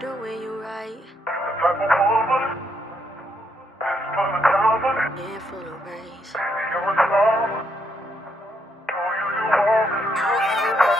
the way you write.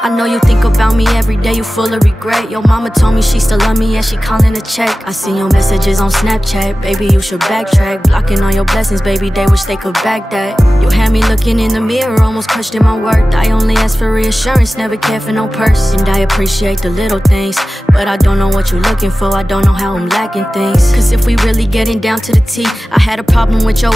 I know you think about me every day, you full of regret. Your mama told me she still love me, and she calling to check. I seen your messages on Snapchat, baby, you should backtrack. Blocking all your blessings, baby, they wish they could back that. You had me looking in the mirror, almost questioning my worth. I only ask for reassurance, never care for no purse. And I appreciate the little things, but I don't know what you're looking for, I don't know how I'm lacking things. Cause if we really getting down to the T, I had a problem with your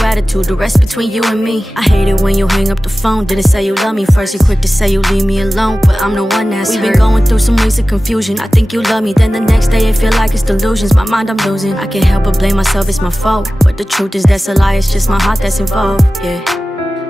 attitude, the rest between you and me. I hate it when you hang up the phone, didn't say you love me first, you quick to say you leave me alone, but I'm the one that's We've been going through some weeks of confusion. I think you love me, then the next day it feel like it's delusions. My mind I'm losing. I can't help but blame myself, it's my fault. But the truth is that's a lie, it's just my heart that's involved. Yeah.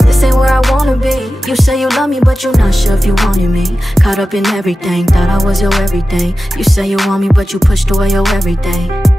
This ain't where I wanna be. You say you love me, but you're not sure if you wanted me. Caught up in everything, thought I was your everything. You say you want me, but you pushed away your everything.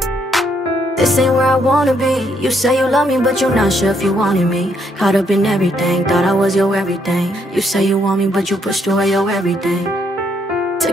This ain't where I wanna be. You say you love me, but you're not sure if you wanted me. Caught up in everything, thought I was your everything. You say you want me, but you pushed away your everything.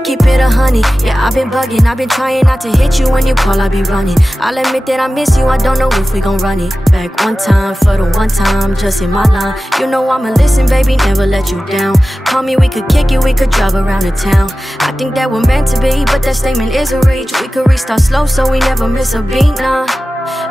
Keep it a honey, yeah, I've been bugging. I've been trying not to hit you when you call, I be running. I'll admit that I miss you, I don't know if we gon' run it back one time for the one time, just in my line. You know I'ma listen, baby, never let you down. Call me, we could kick it, we could drive around the town. I think that we're meant to be, but that statement is a reach. We could restart slow so we never miss a beat, nah.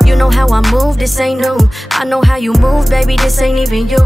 You know how I move, this ain't new. I know how you move, baby, this ain't even you.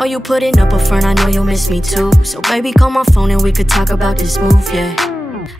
Oh, you putting up a front, I know you'll miss me too. So, baby, call my phone and we could talk about this move, yeah.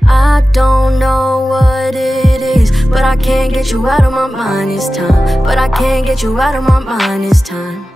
I don't know what it is, but I can't get you out of my mind this time. But I can't get you out of my mind this time.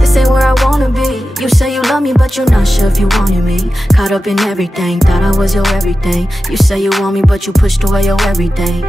This ain't where I wanna be. You say you love me, but you're not sure if you wanted me. Caught up in everything, thought I was your everything. You say you want me, but you pushed away your everything.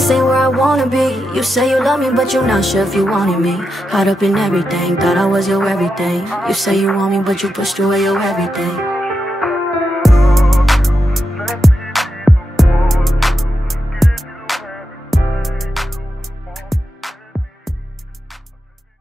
This ain't where I wanna be. You say you love me, but you're not sure if you wanted me. Caught up in everything, thought I was your everything. You say you want me, but you pushed away your everything.